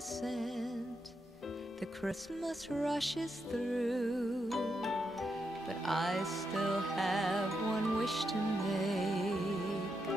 The Christmas rushes through, but I still have one wish to make,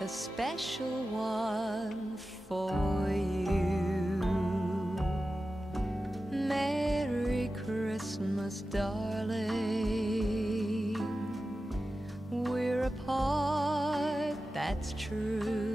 a special one for you. Merry Christmas, darling. We're apart, that's true.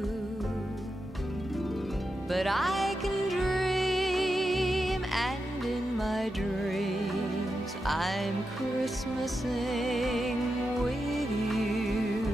But I can dream, and in my dreams, I'm Christmasing with you.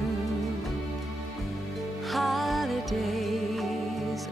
Holidays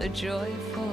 are joyful,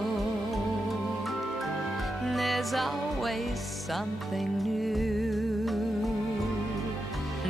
there's always something new.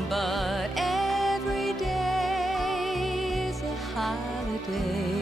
But every day is a holiday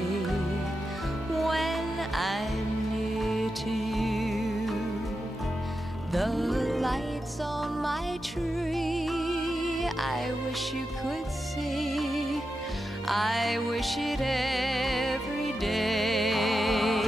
The lights on my tree, I wish you could see. I wish it every day.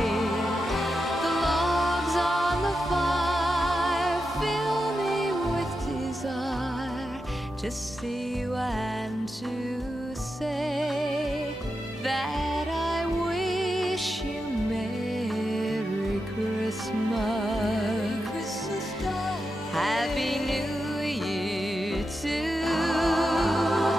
The logs on the fire fill me with desire to see you.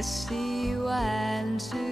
to see you and to